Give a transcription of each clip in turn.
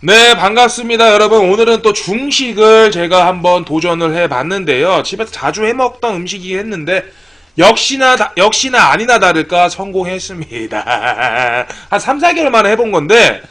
네, 반갑습니다, 여러분. 오늘은 또 중식을 제가 한번 도전을 해봤는데요. 집에서 자주 해먹던 음식이긴 했는데, 역시나, 다- 역시나 아니나 다를까 성공했습니다. 한 3, 4개월 만에 해본 건데,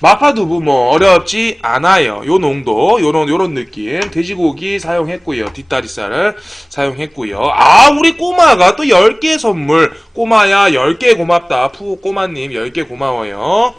마파두부 뭐 어렵지 않아요. 요 농도, 요런, 요런 느낌. 돼지고기 사용했고요. 뒷다리살을 사용했고요. 아, 우리 꼬마가 또 10개 선물. 꼬마야, 10개 고맙다. 푸 꼬마님, 10개 고마워요.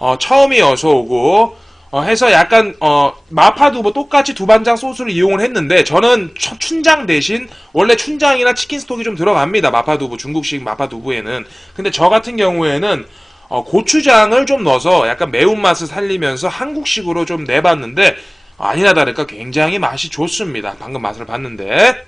어, 처음이 어서 오고 어, 해서 약간 어, 마파두부 똑같이 두반장 소스를 이용을 했는데 저는 춘- 춘장 대신 원래 춘장이나 치킨 스톡이 좀 들어갑니다. 마파두부 중국식 마파두부에는. 근데 저 같은 경우에는 어, 고추장을 좀 넣어서 약간 매운맛을 살리면서 한국식으로 좀 내봤는데 아니나 다를까 굉장히 맛이 좋습니다. 방금 맛을 봤는데.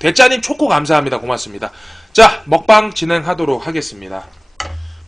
대짜님 초코 감사합니다. 고맙습니다. 자 먹방 진행하도록 하겠습니다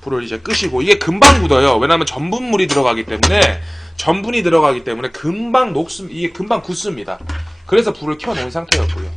불을 이제 끄시고 이게 금방 굳어요. 왜냐하면 전분물이 들어가기 때문에 전분이 들어가기 때문에 금방 녹습 이게 금방 굳습니다. 그래서 불을 켜놓은 상태였고요.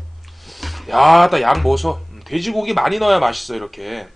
야, 딱양 먹어서 음, 돼지고기 많이 넣어야 맛있어 이렇게.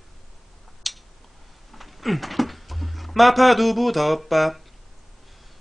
음. 마파두부 덮밥,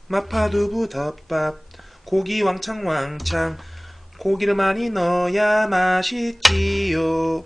마파두부 덮밥, 고기 왕창 왕창, 고기를 많이 넣어야 맛있지요.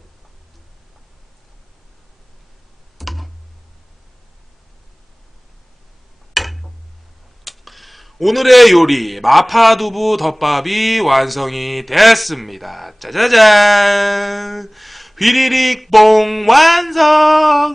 오늘의 요리 마파두부 덮밥이 완성이 됐습니다. 짜자잔 휘리릭 봉 완성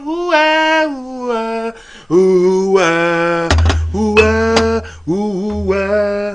우와 우와 우와 우와 우와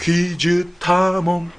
퀴즈 탐험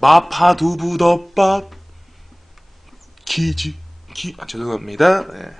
마파두부 덮밥 퀴즈 퀴 아, 죄송합니다. 네.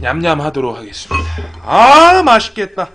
냠냠 하도록 하겠습니다. 아 맛있겠다.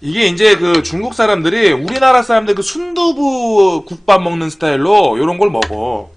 이게 이제 그 중국 사람들이 우리나라 사람들 그 순두부 국밥 먹는 스타일로 요런 걸 먹어.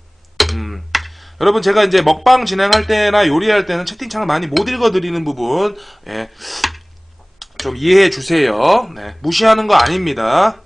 음. 여러분 제가 이제 먹방 진행할 때나 요리할 때는 채팅창을 많이 못 읽어드리는 부분 예. 좀 이해해 주세요. 네. 무시하는 거 아닙니다.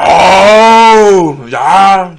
아우, 야.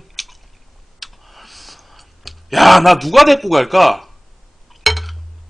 야, 나 누가 데리고 갈까?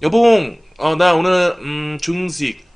여봉, 어, 나 오늘, 음, 중식.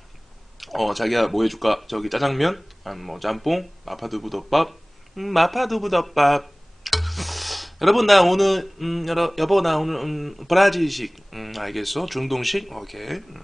어, 자기야, 뭐 해줄까? 저기 짜장면? 아니, 뭐, 짬뽕? 마파두부 덮밥? 음, 마파두부 덮밥. 여러분, 나 오늘, 음, 여러, 여보, 나 오늘, 음, 브라질식. 음, 알겠어? 중동식? 오케이. 음.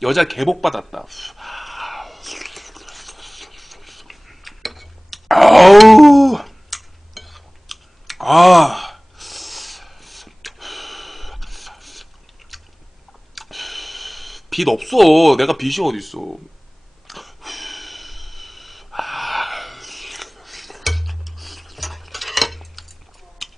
여자 개복 받았다. 아우 아. 빛 없어. 내가 빛이 어디 있어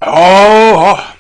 아, 아.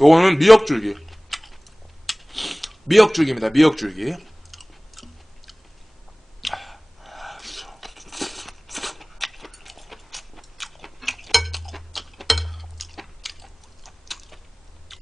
요거는 미역줄기. 미역줄기입니다. 미역줄기.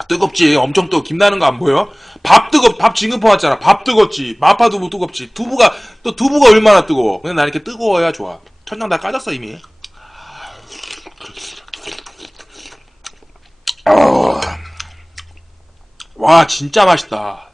뜨겁지. 엄청 뜨거. 김나는 거 안 보여? 밥 뜨겁. 밥 지금 퍼왔잖아. 밥 뜨겁지. 마파두부 뜨겁지. 두부가 또 두부가 얼마나 뜨거워. 근데 나 이렇게 뜨거워야 좋아. 천장 다 까졌어 이미. 와 진짜 맛있다.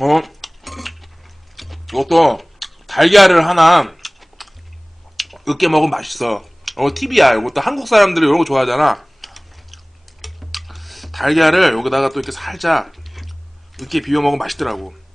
어 이것도 달걀을 하나 으깨 먹으면 맛있어. 어 팁이야. 이것도 한국 사람들이 이런 거 좋아하잖아. 달걀을 여기다가 또 이렇게 살짝 으깨 비벼 먹으면 맛있더라고.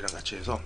밥이랑 같이 해서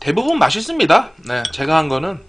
대부분 맛있습니다. 네, 제가 한 거는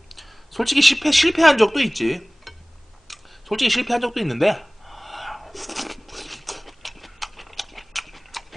솔직히 실패 실패한 적도 있지. 솔직히 실패한 적도 있는데.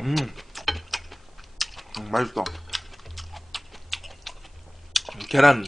음, 음 맛있어. 계란.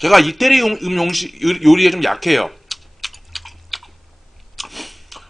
제가 이태리 용- 음 요- 요리에 좀 약해요.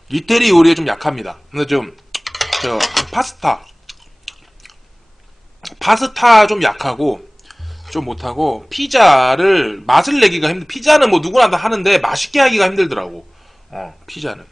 이태리 요리에 좀 약합니다. 근데 좀, 저, 파스타. 파스타 좀 약하고, 좀 못하고, 피자를 맛을 내기가 힘들, 피자는 뭐 누구나 다 하는데 맛있게 하기가 힘들더라고. 어, 피자는.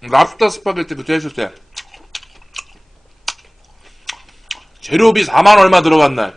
랍스터 스파게티 부터 했을 때, 재료비 4만 얼마 들어갔나?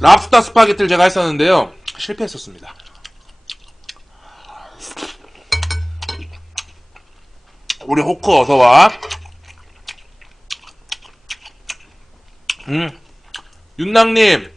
랍스터 스파게티를 제가 했었는데요. 실패했었습니다. 우리 호크 어서와. 음. 윤낭님.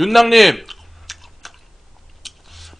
윤낭님.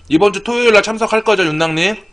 이번 주 토요일 날 참석할 거죠, 윤낭님?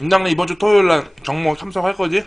윤낭님 이번 주 토요일 날 정모 참석할 거지?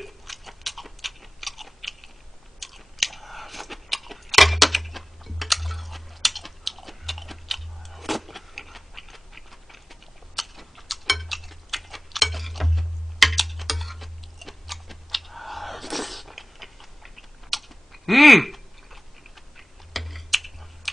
음!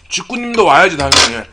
직구님도 와야지, 당연히.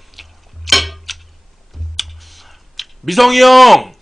미성이 형!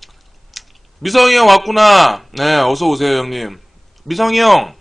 미성이 형 왔구나. 네, 어서 오세요, 형님. 미성이 형!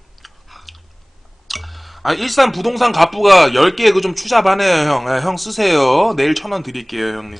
아, 일산 부동산 갑부가 10개 그 좀 추잡하네요, 형. 네, 형 쓰세요. 내일 천 원 드릴게요, 형님.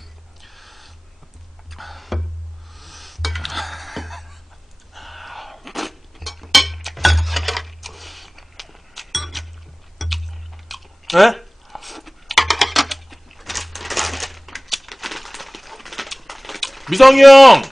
네? 미성이 형!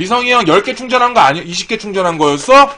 미성이 형 10개 충전한 거 아니, 20개 충전한 거였어?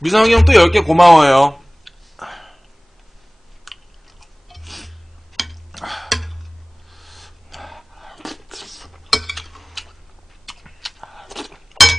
미성이 형 또 10개 고마워요.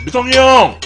미성이 형!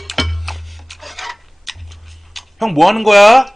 형 뭐 하는 거야?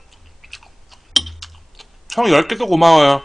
형 10개 또 고마워요.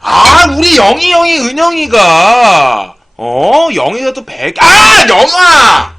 아, 우리 영희 형이 은영이가. 어? 영희가 또 백. 아, 영아,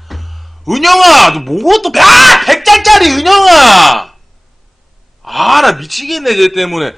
은영아, 너 뭐고 또 백? 아, 백짜짜리 은영아. 아, 나 미치겠네 쟤 때문에.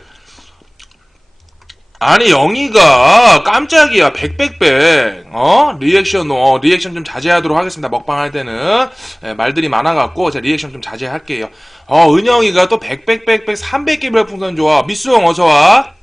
아니 영희가 깜짝이야. 백백백. 어? 리액션 어 리액션 좀 자제하도록 하겠습니다. 먹방 할 때는. 예, 말들이 많아갖고 제가 리액션 좀 자제할게요. 어 은영이가 또 백백백백 300개 별풍선 좋아. 미수형 어서와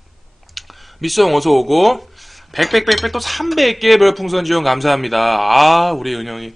미수형 어서 오고 백백백백 또 300개 별풍선 지원 감사합니다 아 우리 은영이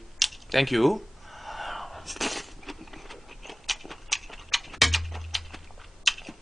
땡큐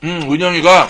음 은영이가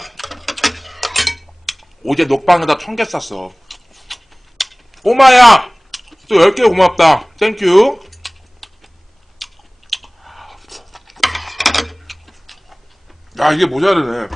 어제 녹방에다 천개 쌌어. 꼬마야! 또 10개 고맙다. 땡큐. 야, 이게 모자르네.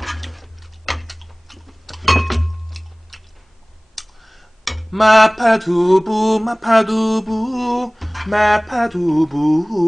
마파두부, 마파두부, 마파두부.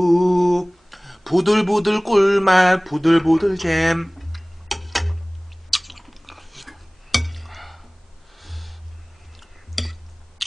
부들부들 꿀맛, 부들부들 잼.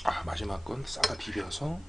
아, 마지막 건 싸다 비벼서.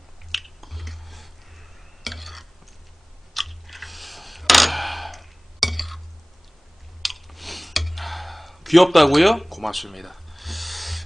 귀엽다고요? 고맙습니다.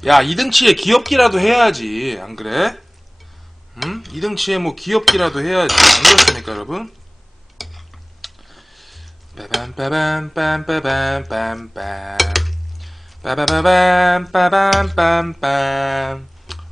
야, 이등치에 귀엽기라도 해야지. 안 그래? 응? 이등치에 뭐 귀엽기라도 해야지. 안 그렇습니까, 여러분? 빠바바밤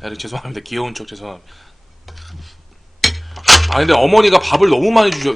야, 죄송합니다. 귀여운 척 죄송합니다. 아 근데 어머니가 밥을 너무 많이 주셔.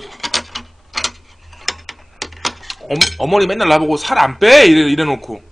어, 어머니 맨날 나보고 살 안 빼? 이래, 이래 놓고.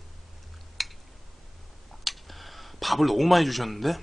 밥을 너무 많이 주셨는데?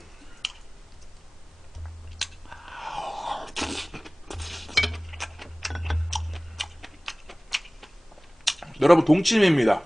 여러분 동치미입니다.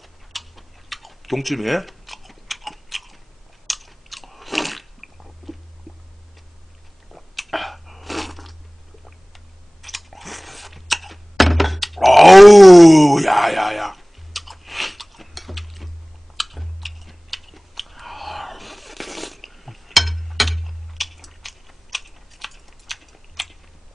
동치미.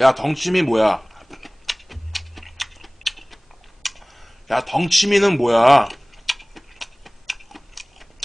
야, 덩치미 뭐야? 야, 덩치미는 뭐야?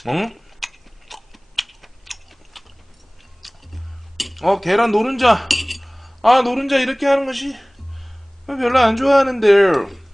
응? 어, 계란 노른자. 아, 노른자 이렇게 하는 것이 별로 안 좋아하는데.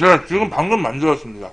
네, 지금 방금 만들었습니다.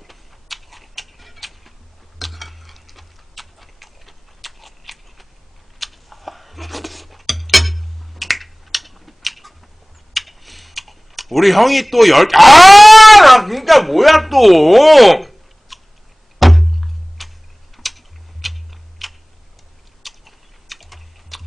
우리 형이 또 열, 아! 나 진짜 뭐야 또!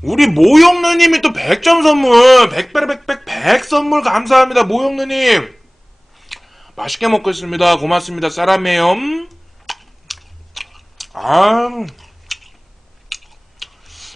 우리 모형느님이 또 100점 선물, 100, 100, 100, 100, 100 선물 감사합니다, 모형느님! 맛있게 먹겠습니다. 고맙습니다, 사람이에요. 아,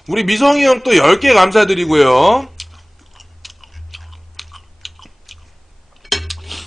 우리 미성이 형 또 10개 감사드리고요.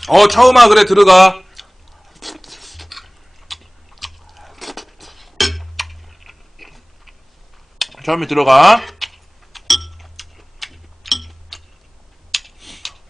어, 차우마, 그래, 들어가. 처음에 들어가.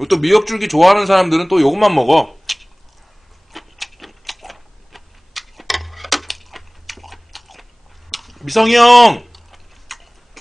또 미역줄기 좋아하는 사람들은 또 요것만 먹어. 미성이 형!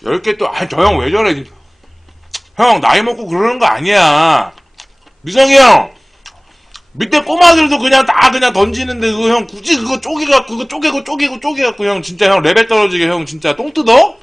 10개 또, 아, 저 형 왜 저래. 형, 나이 먹고 그러는 거 아니야. 미성이 형! 밑에 꼬마들도 그냥 다 그냥 던지는데 그거 형 굳이 그거 쪼개갖고 그거 쪼개고 쪼개고 쪼개갖고 형 진짜 형 레벨 떨어지게 형 진짜 똥 뜯어?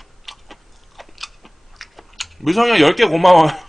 미성이 형 10개 고마워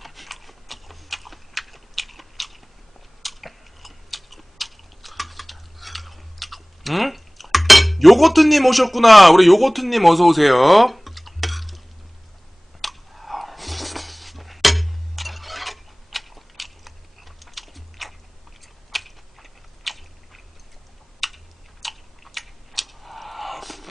응? 요거트님 오셨구나. 우리 요거트님 어서 오세요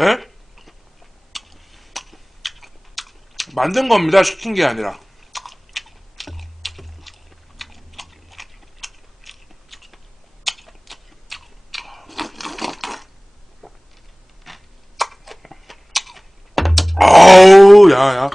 에? 만든 겁니다. 시킨 게 아니라. 아우, 야, 야.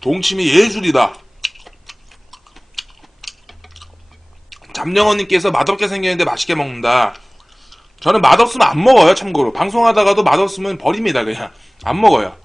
동치미 예술이다. 잠영어님께서 맛없게 생겼는데 맛있게 먹는다. 저는 맛없으면 안 먹어요, 참고로. 방송하다가도 맛없으면 버립니다, 그냥. 안 먹어요.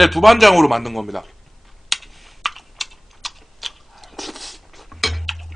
예, 두반장으로 만든 겁니다.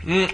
음.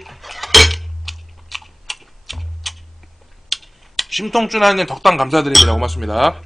심통준하님 덕당 감사드립니다. 고맙습니다.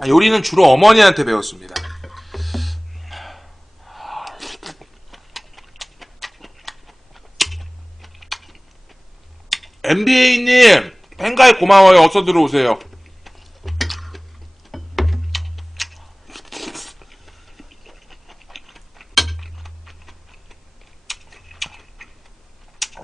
아, 요리는 주로 어머니한테 배웠습니다. MBA님, 팬가입 고마워요. 어서 들어오세요.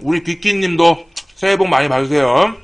우리 비키님도 새해 복 많이 받으세요.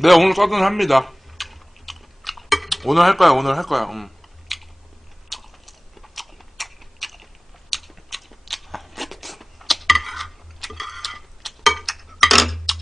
내가 오늘 써든 합니다. 오늘 할 거야, 오늘 할 거야. 음.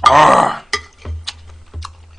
아,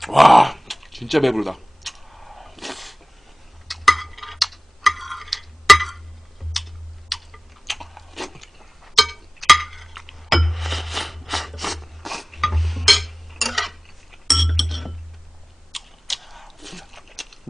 와, 진짜 배부르다.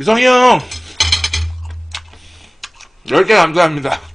미성이 형, 10개 감사합니다.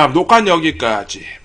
아, 자, 녹화는 여기까지.